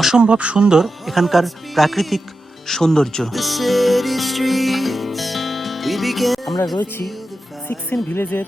অসম্ভব সুন্দর এখানকার প্রাকৃতিক সৌন্দর্য। আমরা রয়েছি সিক্সিন ভিলেজের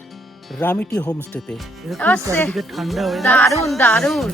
রামিটি হোমস্টেতে। চারিদিকে ঠান্ডা হয়ে দারুণ দারুণ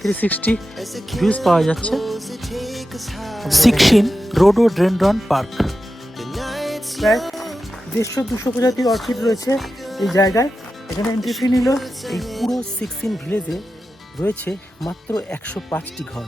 থ্রি সিক্সটি ভিউজ পাওয়া যাচ্ছে। Sixin rhododendron park. প্রায় দেড়শো দুশো প্রজাতির অর্চিড রয়েছে এই জায়গায়। এখানে এন্ট্রি ফি নিল। এই পুরো সিক্সিন ভিলেজে রয়েছে মাত্র একশো পাঁচটি ঘর।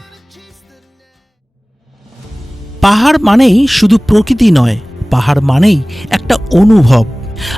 পাহাড় মানেই শুধু প্রকৃতি নয়, পাহাড় মানেই একটা অনুভব।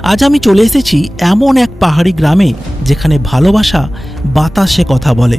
আজ আমি চলে এসেছি এমন এক পাহাড়ি গ্রামে, যেখানে ভালোবাসা বাতাসে কথা বলে,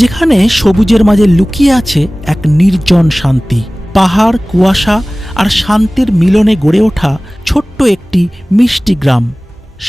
যেখানে সবুজের মাঝে লুকিয়ে আছে এক নির্জন শান্তি। পাহাড়, কুয়াশা আর শান্তির মিলনে গড়ে ওঠা ছোট্ট একটি মিষ্টি গ্রাম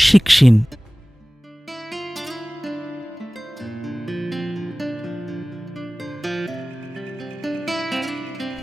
শিকশিন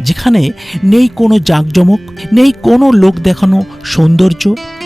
যেখানে নেই কোনো জাঁকজমক, নেই কোনো লোক দেখানো সৌন্দর্য,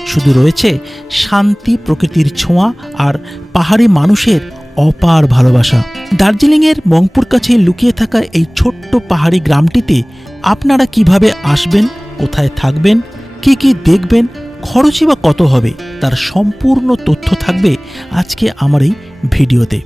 শুধু রয়েছে শান্তি, প্রকৃতির ছোঁয়া আর পাহাড়ি মানুষের অপার ভালোবাসা। দার্জিলিংয়ের মংপুর কাছে লুকিয়ে থাকা এই ছোট্ট পাহাড়ি গ্রামটিতে আপনারা কীভাবে আসবেন, কোথায় থাকবেন, কি কি দেখবেন, খরচই বা কত হবে, তার সম্পূর্ণ তথ্য থাকবে আজকে আমার এই ভিডিওতে।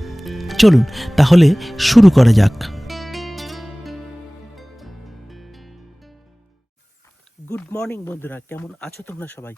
চলুন, তাহলে শুরু করা যাক। গুড মর্নিং বন্ধুরা। কেমন আছো তোমরা সবাই?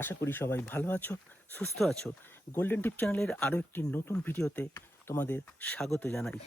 আশা করি সবাই ভালো আছো, সুস্থ আছো। গোল্ডেন টিপ চ্যানেলের আরও একটি নতুন ভিডিওতে তোমাদের স্বাগত জানাই।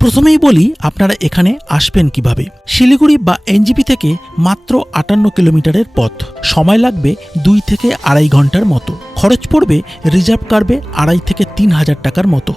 প্রথমেই বলি, আপনারা এখানে আসবেন কীভাবে? শিলিগুড়ি বা এনজিপি থেকে মাত্র আটান্ন কিলোমিটারের পথ। সময় লাগবে দুই থেকে আড়াই ঘণ্টার মতো। খরচ পড়বে রিজার্ভ কারবে আড়াই থেকে তিন হাজার টাকার মতো।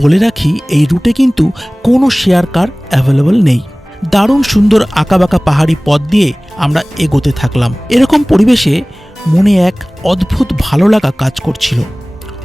বলে রাখি, এই রুটে কিন্তু কোনো শেয়ার কার অ্যাভেলেবল নেই। দারুণ সুন্দর আঁকাবাঁকা পাহাড়ি পথ দিয়ে আমরা এগোতে থাকলাম। এরকম পরিবেশে মনে এক অদ্ভুত ভালো লাগা কাজ করছিল।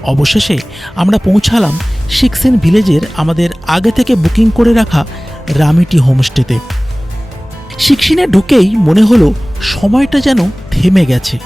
অবশেষে আমরা পৌঁছালাম সিক্সেন ভিলেজের আমাদের আগে থেকে বুকিং করে রাখা রামিটি হোমস্টেতে। সিক্সিনে ঢুকেই মনে হলো সময়টা যেন থেমে গেছে।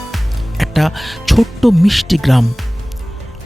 একটা ছোট্ট মিষ্টি গ্রাম।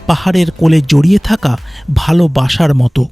পাহাড়ের কোলে জড়িয়ে থাকা ভালোবাসার মতো।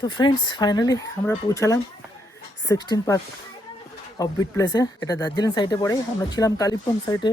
তো ফ্রেন্ডস ফাইনালি আমরা পৌঁছালাম। সিক্সটিন পার্ক অফবিট প্লেসে এটা দার্জিলিং সাইডে পড়ে। আমরা ছিলাম কালিম্পং সাইডে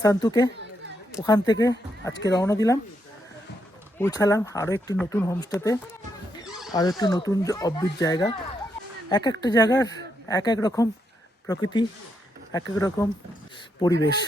সান্তুকে ওখান থেকে আজকে রওনা দিলাম। পৌঁছালাম আরও একটি নতুন হোমস্টেতে আরও একটি নতুন অফবিট জায়গা। এক একটা জায়গার এক এক রকম প্রকৃতি, এক এক রকম পরিবেশ।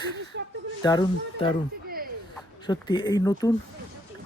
দারুণ দারুণ। সত্যি, এই নতুন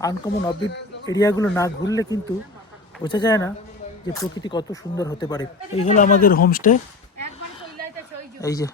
আনকমন অফবিট এরিয়াগুলো না ঘুরলে কিন্তু বোঝা যায় না যে প্রকৃতি কত সুন্দর হতে পারে। এই হলো আমাদের হোমস্টে এই যে,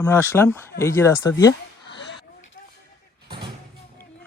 আমরা আসলাম এই যে রাস্তা দিয়ে।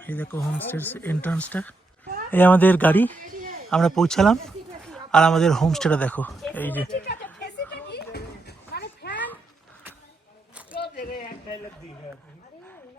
এই দেখো হোমস্টের এন্ট্রান্সটা এই আমাদের গাড়ি, আমরা পৌঁছালাম। আর আমাদের হোমস্টেটা দেখো, এই যে।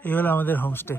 এই হলো আমাদের হোমস্টে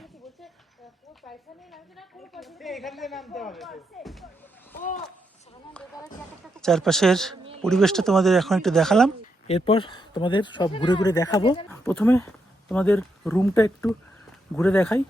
চারপাশের পরিবেশটা তোমাদের এখন একটু দেখালাম। এরপর তোমাদের সব ঘুরে ঘুরে দেখাবো। প্রথমে তোমাদের রুমটা একটু ঘুরে দেখাই।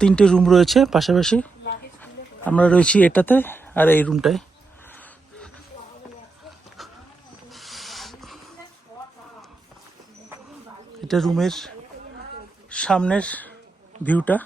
তিনটে রুম রয়েছে পাশাপাশি। আমরা রয়েছি এটাতে আর এই রুমটায় এটা রুমের সামনের ভিউটা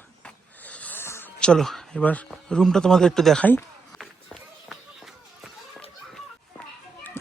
চলো, এবার রুমটা তোমাদের একটু দেখাই।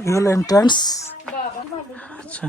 এই হলো এন্ট্রান্স আচ্ছা।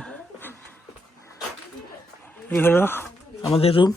এই হলো আমাদের রুম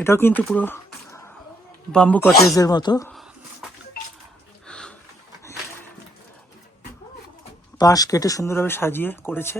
এটাও কিন্তু পুরো বাম্বু কটেজের মতো। বাঁশ কেটে সুন্দরভাবে সাজিয়ে করেছে।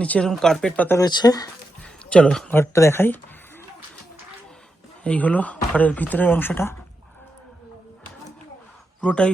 নিচে এরকম কার্পেট পাতা রয়েছে। চলো, ঘরটা দেখাই। এই হলো ঘরের ভিতরের অংশটা। পুরোটাই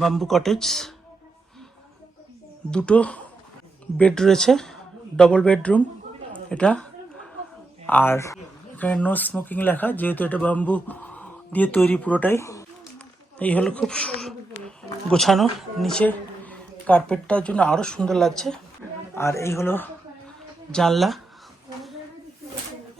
বাম্বু কটেজ দুটো বেড রয়েছে ডবল বেডরুম এটা। আর এখানে নো স্মোকিং লেখা, যেহেতু এটা বাম্বু দিয়ে তৈরি পুরোটাই। এই হলো খুব গোছানো, নিচে কার্পেটটার জন্য আরও সুন্দর লাগছে। আর এই হলো জানলা।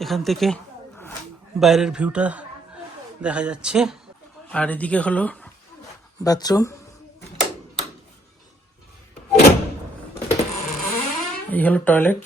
এখান থেকে বাইরের ভিউটা দেখা যাচ্ছে। আর এদিকে হলো বাথরুম। এই হলো টয়লেট।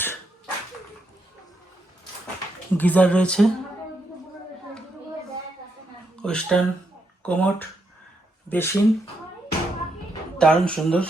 গিজার রয়েছে। ওয়েস্টার্ন কোমট, বেসিন, দারুণ সুন্দর।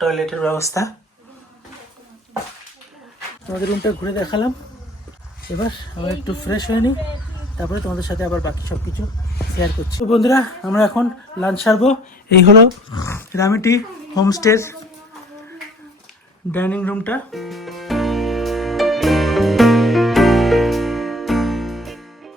টয়লেটের ব্যবস্থা। তোমাদের রুমটা ঘুরে দেখালাম। এবার আমরা একটু ফ্রেশ হয়ে নিই। তারপরে তোমাদের সাথে আবার বাকি সব কিছু শেয়ার করছি বন্ধুরা আমরা এখন লাঞ্চ সারবো। এই হলো রামিটি হোমস্টের ডাইনিং রুমটা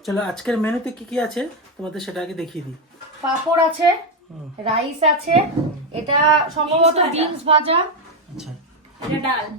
চলো আজকের মেনুতে কি কি আছে? তোমাদের সেটা আগে দেখিয়ে দিই। পাপড় আছে রাইস আছে এটা সম্ভবত বিনস ভাজা। আচ্ছা।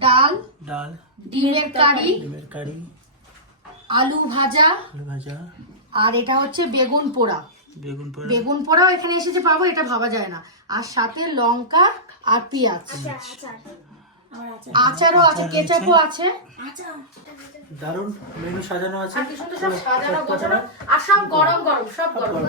ডাল। ডাল। ডিমের কারি। ডিমের কারি। আলু ভাজা। আলু ভাজা। আর এটা হচ্ছে বেগুন পোড়া। বেগুন পোড়া। বেগুন পোড়াও এখানে এসেছে পাবো এটা ভাবা যায় না। আর সাথে লঙ্কা আর পেঁয়াজ। আচারও আছে কেচাপও আছে। দারুণ মেনু সাজানো আছে। আর কি সুন্দর সব সাজানো গোছানো। আর সব গরম গরম সব গরম।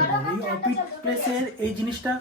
এই জিনিসটা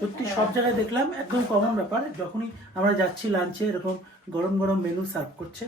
সত্যি সব জায়গায় দেখলাম একদম কমন ব্যাপার। যখনই আমরা যাচ্ছি লাঞ্চে এরকম গরম গরম মেনু সার্ভ করছে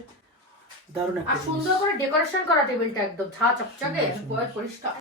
দারুণ একটা সুন্দর করে ডেকোরেশন করা টেবিলটা একদম ঝা চকচকে পরিষ্কার।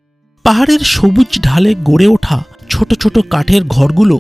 পাহাড়ের সবুজ ঢালে গড়ে ওঠা ছোট ছোট কাঠের ঘরগুলো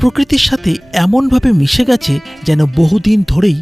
প্রকৃতির সাথে এমনভাবে মিশে গেছে যেন বহুদিন ধরেই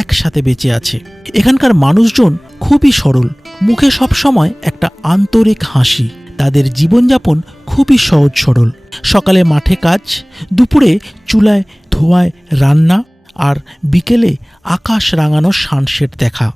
একসাথে বেঁচে আছে। এখানকার মানুষজন খুবই সরল মুখে সবসময় একটা আন্তরিক হাসি। তাদের জীবনযাপন খুবই সহজ সরল। সকালে মাঠে কাজ দুপুরে চুলায় ধোয়ায় রান্না আর বিকেলে আকাশ রাঙানো সানসেট দেখা।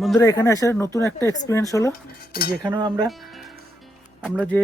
বন্ধুরা এখানে আসার নতুন একটা এক্সপিরিয়েন্স হলো। এই যে এখানেও আমরা আমরা যে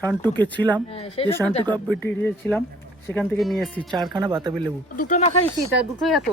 শান্টুকে ছিলাম যে শান্টু কাপেটিরিয়ে ছিলাম সেখান থেকে নিয়ে এসেছি চারখানা বাতাবি লেবু। দুটো মাখাইছি তা দুটোই এত?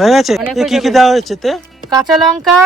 হয়ে গেছে? হয়ে কি কি দেওয়া হয়েছে তে? কাঁচা লঙ্কা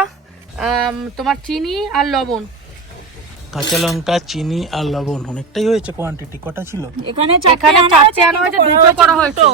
তোমার চিনি আর লবণ। কাঁচা লঙ্কা চিনি আর লবণ। অনেকটাই হয়েছে কোয়ান্টিটি কটা ছিল? এখানে এখানে চারটে আনা হয়েছে দুটো করা হয়েছে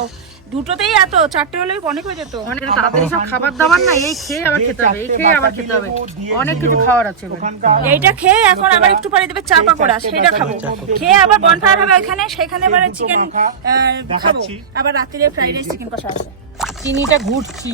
দুটোতেই এত চারটে হলে অনেক হয়ে যেত। অনেক তাড়াতাড়ি সব খাবার দাবার না এই খেয়ে আবার খেতে হবে এই খেয়ে আবার খেতে হবে। অনেক কিছু খাওয়ার আছে এইটা খেয়ে এখন আবার একটু পরে দেবে চা পাকোড়া সেটা খাব। খেয়ে আবার বনফায়ার হবে ওখানে সেখানে এবার চিকেন খাব। আবার রাত্রিরে ফ্রাইড রাইস চিকেন কষা আছে চিনিটা ঘুরছি।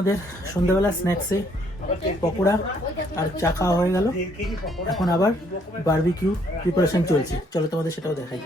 আমাদের সন্ধ্যাবেলা স্ন্যাক্সে পকোড়া আর চা খাওয়া হয়ে গেল এখন আবার বারবিকিউ প্রিপারেশন চলছে চলো তোমাদের সেটাও দেখাই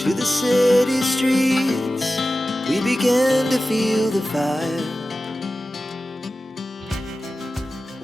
to the city streets. We began to feel the fire.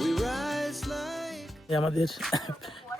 We rise like এই আমাদের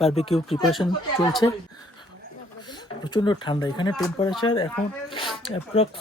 বারবিকিউ প্রিপারেশন চলছে প্রচণ্ড ঠান্ডা এখানে টেম্পারেচার এখন অ্যাপ্রক্স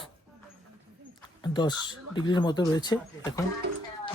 দশ ডিগ্রির মতো রয়েছে। এখন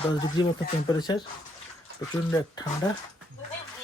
দশ ডিগ্রির মতো টেম্পারেচার প্রচণ্ড এক ঠান্ডা।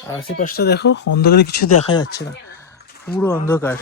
আর আশেপাশটা দেখো, অন্ধকারে কিছু দেখা যাচ্ছে না। পুরো অন্ধকার।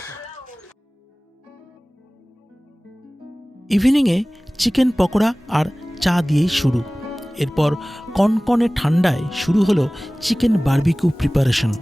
ইভিনিংয়ে চিকেন পকোড়া আর চা দিয়েই শুরু। এরপর কনকনে ঠান্ডায় শুরু হলো চিকেন বারবিকিউ প্রিপারেশন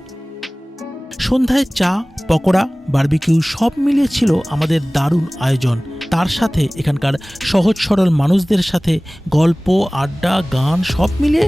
সন্ধ্যায় চা, পকোড়া বার্বিকিউ সব মিলিয়ে ছিল আমাদের দারুণ আয়োজন। তার সাথে এখানকার সহজ সরল মানুষদের সাথে গল্প আড্ডা গান সব মিলিয়ে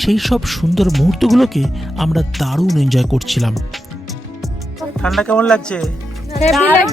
সেই সব সুন্দর মুহূর্তগুলোকে আমরা দারুণ এনজয় করছিলাম। ঠান্ডা কেমন লাগছে?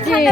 ঠান্ডা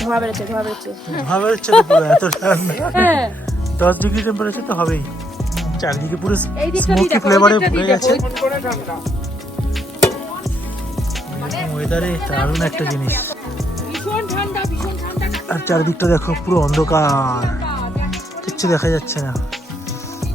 ধোঁয়া বেরোচ্ছে ধোঁয়া বেরোচ্ছে। এত ঠান্ডা। দশ ডিগ্রি টেম্পারেচার তো হবেই। চারিদিকে পুরো স্মোকি ফ্লেভারে ভরে গেছে। ওয়েদারে দারুণ একটা জিনিস। আর চারিদিকটা দেখো পুরো অন্ধকার। কিচ্ছু দেখা যাচ্ছে না।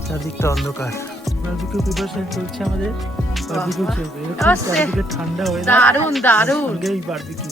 চারদিকটা অন্ধকার। বারবিকিউ প্রিপারেশন চলছে আমাদের। বারবিকিউ চলবে। চারদিকে ঠান্ডা হয়ে দারুণ দারুণ। এই বারবিকিউ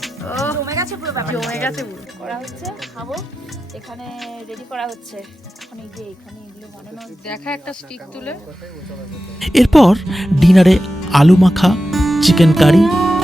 জমে গেছে পুরো জমে গেছে। পুরো করা হচ্ছে খাব এখানে রেডি করা হচ্ছে। এখন এই যে এখানে এরপর ডিনারে আলু মাখা চিকেন কারি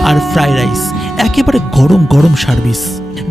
আর ফ্রাইড রাইস একেবারে গরম গরম সার্ভিস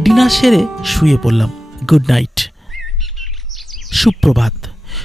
ডিনার সেরে শুয়ে পড়লাম। গুড নাইট সুপ্রভাত।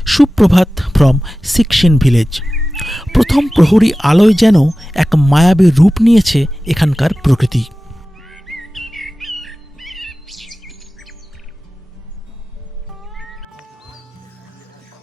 সুপ্রভাত ফ্রম সিকশিন ভিলেজ প্রথম প্রহরী আলোয় যেন এক মায়াবী রূপ নিয়েছে এখানকার প্রকৃতি।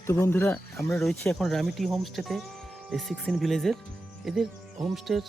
তো বন্ধুরা, আমরা রয়েছি এখন রামিটি হোমস্টেতে, এই সিক্সিন ভিলেজের এদের হোমস্টের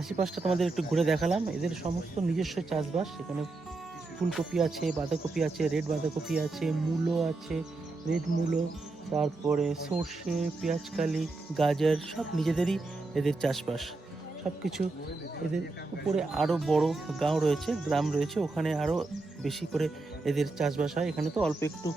আশেপাশটা তোমাদের একটু ঘুরে দেখালাম। এদের সমস্ত নিজস্ব চাষবাস। এখানে ফুলকপি আছে, বাঁধাকপি আছে রেড বাঁধাকপি আছে, মূলো আছে রেড মূলো, তারপরে সর্ষে, পেঁয়াজকালি, গাজর, সব নিজেদেরই এদের চাষবাস। সব কিছু এদের উপরে আরও বড় গাঁও রয়েছে, গ্রাম রয়েছে। ওখানে আরও বেশি করে এদের চাষবাস হয়। এখানে তো অল্প একটু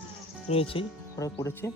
রয়েছেই। ওরা করেছে।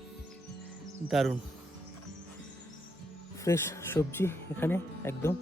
দারুণ। ফ্রেশ সবজি এখানে একদম।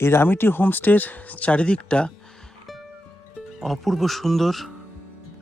এই রামিটি হোমস্টের চারিদিকটা অপূর্ব সুন্দর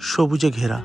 সবুজে ঘেরা।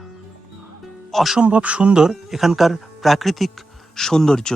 অসম্ভব সুন্দর এখানকার প্রাকৃতিক সৌন্দর্য।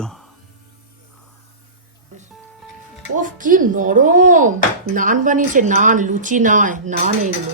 ওফ কি নরম! নান বানিয়েছে, নান, লুচি নয়, নান এগুলো।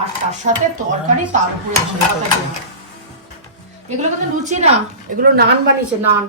আর তার সাথে তরকারি তার উপরে এগুলো কিন্তু লুচি না এগুলো নান বানিয়েছে নান।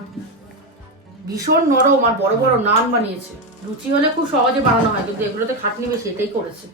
ভীষণ নরম আর বড় বড় নান বানিয়েছে। লুচি হলে খুব সহজে বানানো হয় কিন্তু এগুলোতে খাটনি বেশি এটাই করেছে।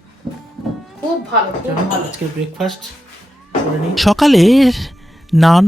খুব ভালো খুব ভালো। আজকে ব্রেকফাস্ট সকালের নান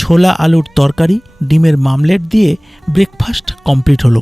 ছোলা আলুর তরকারি ডিমের মামলেট দিয়ে ব্রেকফাস্ট কমপ্লিট হলো।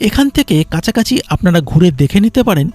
এখান থেকে কাছাকাছি আপনারা ঘুরে দেখে নিতে পারেন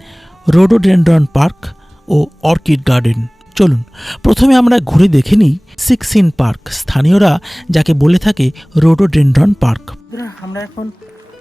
রোডোডেন্ড্রন পার্ক ও অর্কিড গার্ডেন। চলুন, প্রথমে আমরা ঘুরে দেখে নিই সিক্সিন পার্ক, স্থানীয়রা যাকে বলে থাকে রোডোডেন্ড্রন পার্ক। আমরা এখন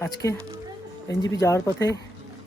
আজকে এনজিপি যাওয়ার পথে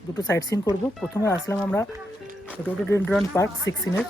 দুটো সাইট সিন করব। প্রথমে আসলাম আমরা রোডোডেন্ড্রন পার্ক সিক্সিনের।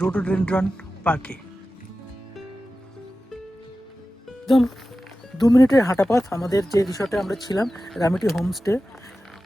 রোডোডেন্ড্রন পার্কে। একদম দু মিনিটের হাঁটা পথ আমাদের যে রিসর্টে আমরা ছিলাম, রামিটি হোমস্টে।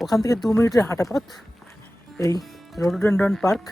ওখান থেকে দু মিনিটের হাঁটা পথ এই রোডোডেন্ড্রন পার্ক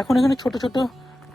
এখন এখানে ছোট ছোট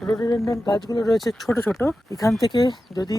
রোডোডেন্ড্রন গাছগুলো রয়েছে, ছোট ছোট। এখান থেকে যদি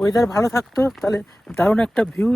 ওয়েদার ভালো থাকতো, তাহলে দারুণ একটা ভিউ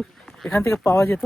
এখান থেকে পাওয়া যেত।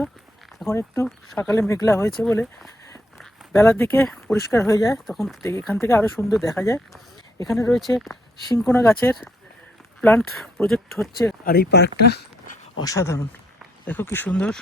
এখন একটু সকালে মেঘলা হয়েছে বলে বেলার দিকে পরিষ্কার হয়ে যায়, তখন এখান থেকে আরও সুন্দর দেখা যায়। এখানে রয়েছে শিঙ্কোনা গাছের প্লান্ট প্রজেক্ট হচ্ছে, আর এই পার্কটা অসাধারণ। দেখো কি সুন্দর,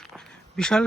বিশাল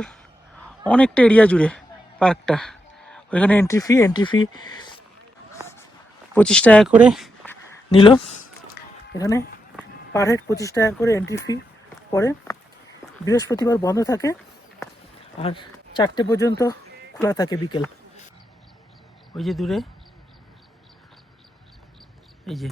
অনেকটা এরিয়া জুড়ে পার্কটা। ওইখানে এন্ট্রি ফি এন্ট্রি ফি পঁচিশ টাকা করে নিল। এখানে পার হেড পঁচিশ টাকা করে এন্ট্রি ফি পড়ে। বৃহস্পতিবার বন্ধ থাকে আর চারটে পর্যন্ত খোলা থাকে বিকেল। ওই যে দূরে। এই যে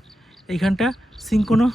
এইখানটা সিঙ্কোনো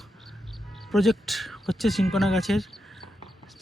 প্রজেক্ট হচ্ছে সিঙ্কোনা গাছের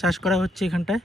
চাষ করা হচ্ছে এখানটায়।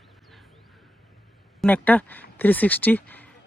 একটা থ্রি সিক্সটি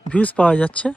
ভিউজ পাওয়া যাচ্ছে।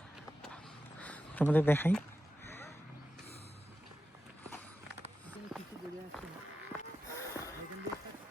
তোমাদের দেখাই।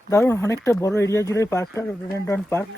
দারুণ অনেকটা বড় এরিয়া জুড়ে পার্কটা রোডোডেন্ড্রন পার্ক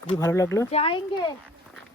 খুবই ভালো লাগল।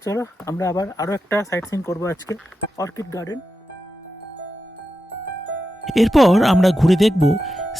চলো আমরা আবার আরও একটা সাইট সিন করব আজকে অর্কিড গার্ডেন এরপর আমরা ঘুরে দেখব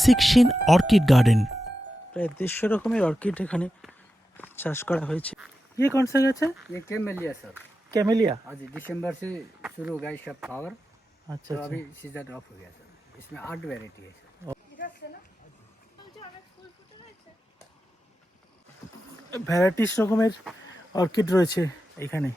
সিক্সিন অর্কিড গার্ডেন প্রায় দেড়শো রকমের অর্কিড এখানে চাষ করা হয়েছে ইয়ে কোন সা গাছ ये कैमेलिया सर ক্যামেলিয়া आज दिसंबर से शुरू हो गया सब फ्लावर আচ্ছা तो আচ্ছা अभी सीजन ऑफ हो गया सर इसमें आठ वेराइटी है सर ভ্যারাইটিস রকমের অর্কিড রয়েছে এখানে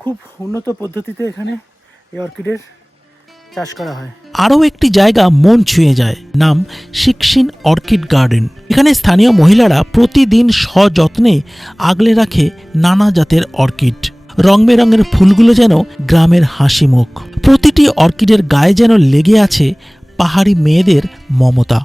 খুব উন্নত পদ্ধতিতে এখানে এই অর্কিডের চাষ করা হয় আরও একটি জায়গা মন ছুঁয়ে যায়, নাম সিক্সিন অর্কিড গার্ডেন। এখানে স্থানীয় মহিলারা প্রতিদিন সযত্নে আগলে রাখে নানা জাতের অর্কিড। রং বেরঙের ফুলগুলো যেন গ্রামের হাসি মুখ প্রতিটি অর্কিডের গায়ে যেন লেগে আছে পাহাড়ি মেয়েদের মমতা।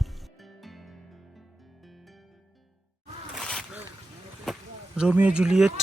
রোমিও জুলিয়েট,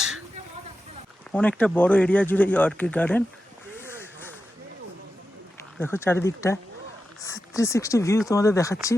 অনেকটা বড় এরিয়া জুড়ে এই অর্কিড গার্ডেন। দেখো চারিদিকটা। থ্রি সিক্সটি ভিউ তোমাদের দেখাচ্ছি।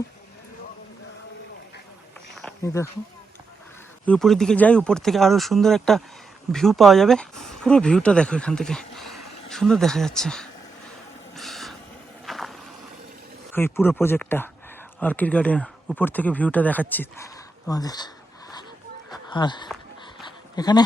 এই দেখো। উপরের দিকে যাই, উপর থেকে আরও সুন্দর একটা ভিউ পাওয়া যাবে। পুরো ভিউটা দেখো এখান থেকে। সুন্দর দেখা যাচ্ছে। ওই পুরো প্রজেক্টটা অর্কিড গার্ডেন, উপর থেকে ভিউটা দেখাচ্ছি তোমাদের। আর এখানে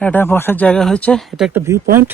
একটা বসার জায়গা হয়েছে। এটা একটা ভিউ পয়েন্ট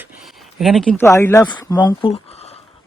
এখানে কিন্তু আই লাভ মংপু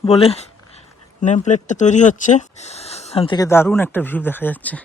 বলে নেম প্লেটটা তৈরি হচ্ছে। এখান থেকে দারুণ একটা ভিউ দেখা যাচ্ছে।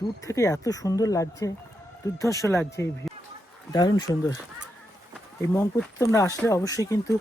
দূর থেকে এত সুন্দর লাগছে, দুর্ধর্ষ লাগছে এই ভিউ। দারুণ সুন্দর। এই মংপুর তোমরা আসলে অবশ্যই কিন্তু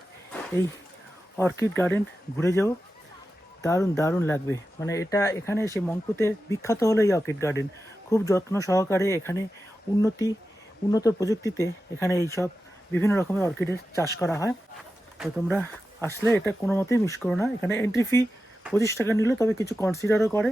এই অর্কিড গার্ডেন ঘুরে যাও। দারুণ দারুণ লাগবে। মানে এটা এখানে এসে মংপুতে বিখ্যাত হলো এই অর্কিড গার্ডেন। খুব যত্ন সহকারে এখানে উন্নতি, উন্নত প্রযুক্তিতে এখানে এই সব বিভিন্ন রকমের অর্কিডের চাষ করা হয়। তো তোমরা আসলে এটা কোনো মতেই মিস করো না। এখানে এন্ট্রি ফি পঁচিশ টাকা নিল তবে কিছু কনসিডারও করে।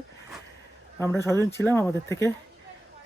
আমরা ছজন ছিলাম, আমাদের থেকে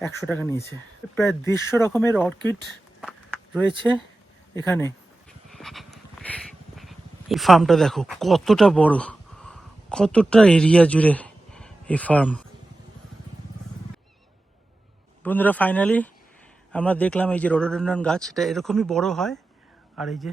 একশো টাকা নিয়েছে। প্রায় দেড়শো রকমের অর্কিড রয়েছে এখানে। এই ফার্মটা দেখো, কতটা বড়, কতটা এরিয়া জুড়ে এই ফার্ম বন্ধুরা ফাইনালি আমরা দেখলাম এই যে রোডোডেন্ড্রন গাছ, এটা এরকমই বড় হয়। আর এই যে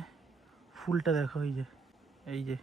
ফুলটা দেখো, এই যে এই যে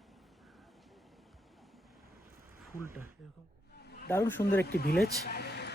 ফুলটা এরকম। দারুণ সুন্দর একটি ভিলেজ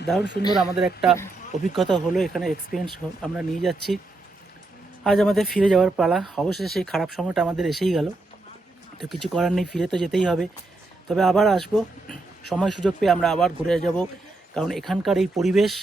দারুণ সুন্দর আমাদের একটা অভিজ্ঞতা হলো, এখানে এক্সপিরিয়েন্স আমরা নিয়ে যাচ্ছি। আজ আমাদের ফিরে যাওয়ার পালা। অবশেষে সেই খারাপ সময়টা আমাদের এসেই গেল। তো কিছু করার নেই, ফিরে তো যেতেই হবে। তবে আবার আসব। সময় সুযোগ পেয়ে আমরা আবার ঘুরে যাব। কারণ এখানকার এই পরিবেশ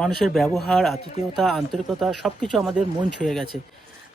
মানুষের ব্যবহার আতিথেয়তা আন্তরিকতা সব কিছু আমাদের মন ছুঁয়ে গেছে।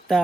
তা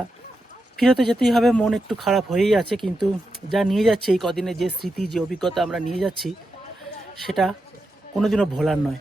ফিরে তো যেতেই হবে মন একটু খারাপ হয়েই আছে কিন্তু যা নিয়ে যাচ্ছে এই কদিনে যে স্মৃতি যে অভিজ্ঞতা আমরা নিয়ে যাচ্ছি সেটা কোনোদিনও ভোলার নয়।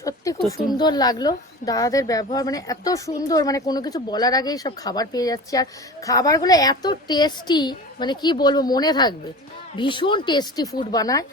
সত্যি খুব সুন্দর লাগল। দাদাদের ব্যবহার মানে এত সুন্দর মানে কোনো কিছু বলার আগেই সব খাবার পেয়ে যাচ্ছি। আর খাবারগুলো এত টেস্টি মানে কি বলব মনে থাকবে। ভীষণ টেস্টি ফুড বানায়।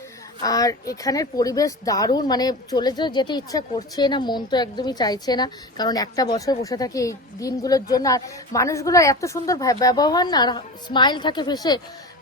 আর এখানের পরিবেশ দারুণ মানে চলে যেতে ইচ্ছা করছে না, মন তো একদমই চাইছে না, কারণ একটা বছর বসে থাকি এই দিনগুলোর জন্য, আর মানুষগুলোর এত সুন্দর ব্যবহার না, আর স্মাইল থাকে ফেসে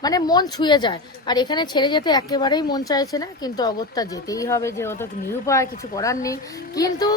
মানে মন ছুঁয়ে যায়। আর এখানে ছেড়ে যেতে একেবারেই মন চাইছে না, কিন্তু অগত্যা যেতেই হবে, যেহেতু নিরুপায় কিছু করার নেই। কিন্তু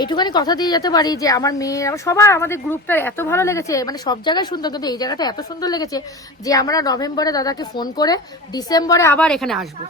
এইটুখানি কথা দিয়ে যেতে পারি যে, আমার মেয়ে সবার, আমাদের গ্রুপটা এত ভালো লেগেছে মানে সব জায়গায় সুন্দর, কিন্তু এই জায়গাটা এত সুন্দর লেগেছে যে, আমরা নভেম্বরে দাদাকে ফোন করে, ডিসেম্বরে আবার এখানে আসব।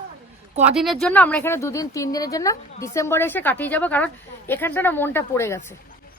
কদিনের জন্য, আমরা এখানে দুদিন, তিন দিনের জন্য ডিসেম্বরে এসে কাটিয়ে যাব, কারণ এখানটা না মনটা পড়ে গেছে।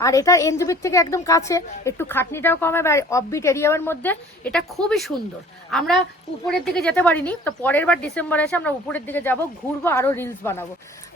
আর এটা এনজিবির থেকে একদম কাছে, একটু খাটনিটাও কম হবে অফবিট এরিয়ার মধ্যে এটা খুবই সুন্দর। আমরা উপরের দিকে যেতে পারিনি, তো পরের বার ডিসেম্বরে এসে আমরা উপরের দিকে যাব, ঘুরবো, আরও রিলস বানাবো।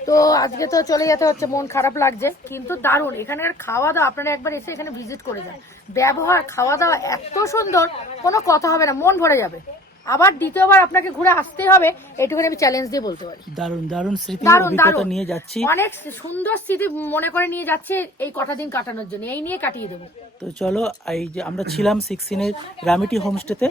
তো আজকে তো চলে যেতে হচ্ছে, মন খারাপ লাগছে, কিন্তু দারুণ। এখানের খাওয়া দাওয়া আপনারা একবার এসে এখানে ভিজিট করে যান। ব্যবহার খাওয়া দাওয়া এত সুন্দর, কোনো কথা হবে না, মন ভরে যাবে। আবার দ্বিতীয়বার আপনাকে ঘুরে আসতেই হবে এটুকুনি আমি চ্যালেঞ্জ দিয়ে বলতে পারি দারুণ দারুণ স্মৃতি দারুণ অভিজ্ঞতা দারুণ নিয়ে যাচ্ছি অনেক সুন্দর স্মৃতি মনে করে নিয়ে যাচ্ছে এই কটা দিন কাটানোর জন্য এই নিয়ে কাটিয়ে দেবো তো চলো এই যে আমরা ছিলাম সিক্সিনের রামিটি হোমস্টেতে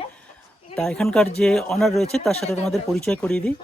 তা এখানকার যে অনার রয়েছে তার সাথে তোমাদের পরিচয় করিয়ে দিই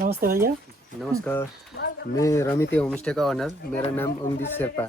নমস্তে ভাইয়া नमस्कार मैं रमित होम स्टे का ऑनर मेरा नाम ओमदीप शेरपा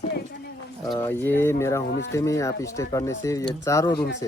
अ, ये मेरा होम स्टे में आप स्टे करने से ये चारों रूम से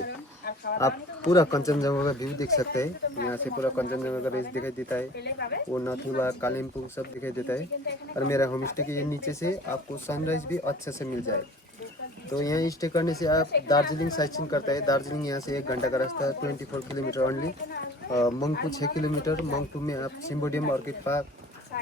आप पूरा कंचनजंगा का व्यू देख सकते हैं। यहाँ से पूरा कंचनजंगा का रेस दिखाई देता है। वो नथुला, कालिम्पोंग सब दिखाई देता है। और मेरा होम स्टे के ये नीचे से आपको सनराइज भी अच्छे से मिल जाए। तो यहाँ स्टे करने से आप दार्जिलिंग साइचिंग करता है। दार्जिलिंग यहाँ से एक घंटा का रास्ता है twenty four kilometre only Mungpoo छः किलोमीटर मंगपू में आप cymbidium orchid park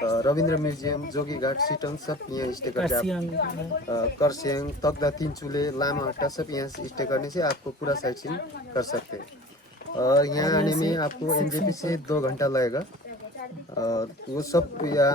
Ravindra Jogi Jogighat Sittong सब यहाँ स्टे करके करसियांग तकदा चूल्हे लामा हट्टा सब यहाँ स्टे करने से आपको पूरा साइट सीन कर सकते। हैं और यहाँ आने में आपको एनजेपी से दो घंटा लगेगा। और वो सब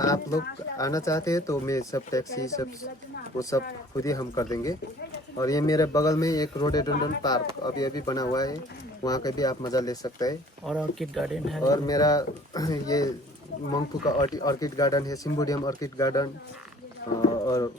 आप लोग आना चाहते हैं तो मैं सब टैक्सी सब वो सब खुद ही हम कर देंगे। और ये मेरे बगल में एक रोड एडेंडन पार्क। अभी अभी बना हुआ है। वहाँ का भी आप मज़ा ले सकते हैं। और गार्डन है। और मेरा ये मंगपू का ऑर्कि- ऑर्किड गार्डन है सिम्बोडियम ऑर्किड गार्डन और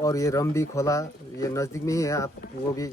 और ये रम्बी खोला ये नज़दीक में ही है आप वो भी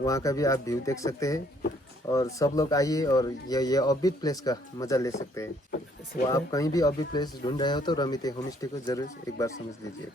वहाँ का भी आप व्यू देख सकते हैं। और सब लोग आइए और ये ये ऑबिट प्लेस का मज़ा ले सकते हैं। वो आप कहीं भी ऑबिट प्लेस ढूंढ रहे हो तो रमिते होम स्टे को ज़रूर एक बार समझ लीजिए।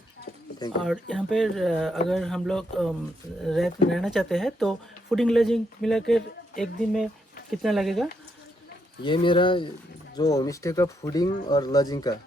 थैंक यू और यहाँ पे अगर हम लोग रह, रहना चाहते हैं तो फूडिंग लॉजिंग मिलाकर एक दिन में कितना लगेगा? ये मेरा जो होम स्टे का फूडिंग और लॉजिंग का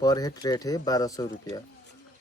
पर हेड रेट है बारह सौ रुपया।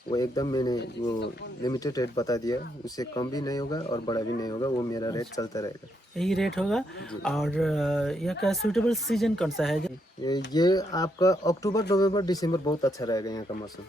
वो एकदम मैंने वो लिमिटेड रेट बता दिया। उससे कम भी नहीं होगा और बड़ा भी नहीं होगा वो मेरा रेट चलता रहेगा। यही रेट होगा? और यहाँ का सूटेबल सीज़न कौन सा है? ये ये आपका अक्टूबर नवंबर दिसंबर बहुत अच्छा रहेगा यहाँ का मौसम।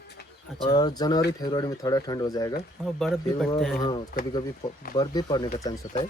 अच्छा। और जनवरी फरवरी में थोड़ा ठंड हो जाएगा। बर्फ़ भी पड़ते हैं। हाँ कभी कभी बर्फ़ भी पड़ने का चांस होता है।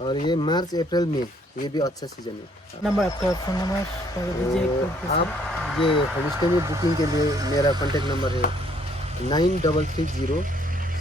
और ये मार्च अप्रैल मई। ये भी अच्छा सीजन है नंबर आपका फ़ोन नंबर बता दीजिए एक बार। आप ये होमस्टे में बुकिंग के लिए मेरा कांटेक्ट नंबर है nine double three zero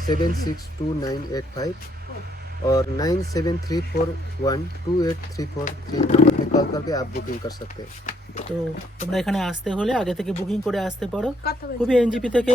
seven six two nine eight five और nine seven three four one two eight three four three number पे कॉल करके आप बुकिंग कर सकते हैं তো তোমরা এখানে আসতে হলে আগে থেকে বুকিং করে আসতে পারো খুবই এনজিপি থেকে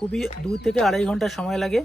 খুবই দু থেকে আড়াই ঘন্টা সময় লাগে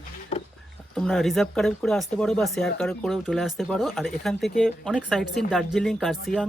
তোমরা রিজার্ভ কারে করে আসতে পারো বা শেয়ার কারে করেও চলে আসতে পারো। আর এখান থেকে অনেক সাইট সিন দার্জিলিং কার্সিয়াং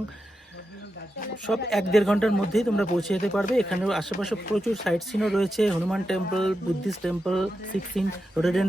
সব এক দেড় ঘণ্টার মধ্যেই তোমরা পৌঁছে যেতে পারবে। এখানে আশেপাশে প্রচুর সাইট সিনও রয়েছে। Hanuman temple Buddhist temple Sixin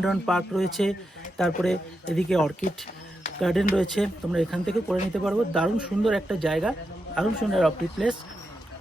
রন পার্ক রয়েছে। তারপরে এদিকে অর্কিড গার্ডেন রয়েছে। তোমরা এখান থেকে করে নিতে পারব দারুণ সুন্দর একটা জায়গা দারুণ সুন্দর অপটি প্লেস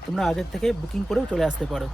তোমরা আগের থেকে বুকিং করেও চলে আসতে পারো।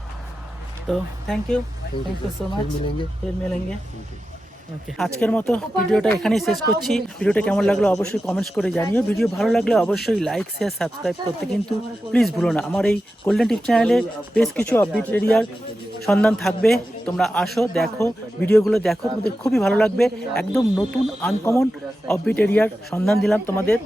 তো thank you thank you so much ফের মেলেঙ্গে। আজকের মতো ভিডিওটা এখানেই শেষ করছি। ভিডিওটা কেমন লাগল অবশ্যই কমেন্টস করে জানিও। ভিডিও ভালো লাগলে অবশ্যই লাইক শেয়ার সাবস্ক্রাইব করতে কিন্তু প্লিজ ভুলো না। আমার এই গোল্ডেন টিপ চ্যানেলে বেশ কিছু আপডেট এরিয়ার সন্ধান থাকবে। তোমরা আসো, দেখো, ভিডিওগুলো দেখো, তোমাদের খুবই ভালো লাগবে। একদম নতুন আনকমন অফবিট এরিয়ার সন্ধান দিলাম তোমাদের।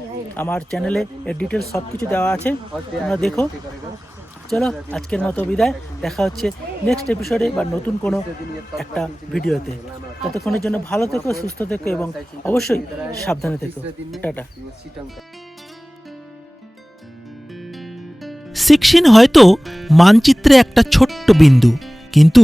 আমার চ্যানেলে এর ডিটেলস সব কিছু দেওয়া আছে। তোমরা দেখো। চলো, আজকের মতো বিদায়। দেখা হচ্ছে নেক্সট এপিসোডে বা নতুন কোনো একটা ভিডিওতে ততক্ষণের জন্য ভালো থেকো, সুস্থ থেকো এবং অবশ্যই সাবধানে থেকো। টাটা। সিকশিন হয়তো মানচিত্রে একটা ছোট্ট বিন্দু, কিন্তু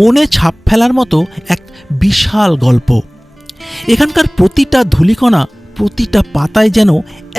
মনে ছাপ ফেলার মতো এক বিশাল গল্প। এখানকার প্রতিটা ধুলিকণা, প্রতিটা পাতায় যেন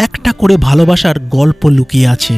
একটা করে ভালোবাসার গল্প লুকিয়ে আছে।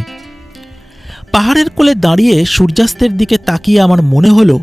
পাহাড়ের কোলে দাঁড়িয়ে সূর্যাস্তের দিকে তাকিয়ে আমার মনে হলো,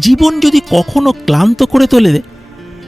জীবন যদি কখনো ক্লান্ত করে তোলে,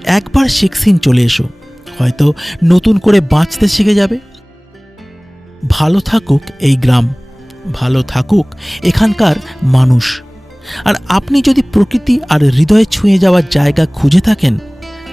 একবার সিকসিন চলে এসো। হয়তো নতুন করে বাঁচতে শিখে যাবে। ভালো থাকুক এই গ্রাম, ভালো থাকুক এখানকার মানুষ। আর আপনি যদি প্রকৃতি আর হৃদয়ে ছুঁয়ে যাওয়ার জায়গা খুঁজে থাকেন,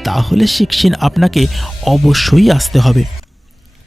তাহলে সিকশিন আপনাকে অবশ্যই আসতে হবে।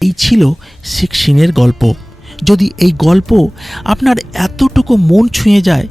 এই ছিল সিকশিনের গল্প। যদি এই গল্প আপনার এতটুকু মন ছুঁয়ে যায়,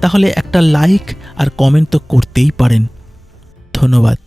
তাহলে একটা লাইক আর কমেন্ট তো করতেই পারেন। ধন্যবাদ।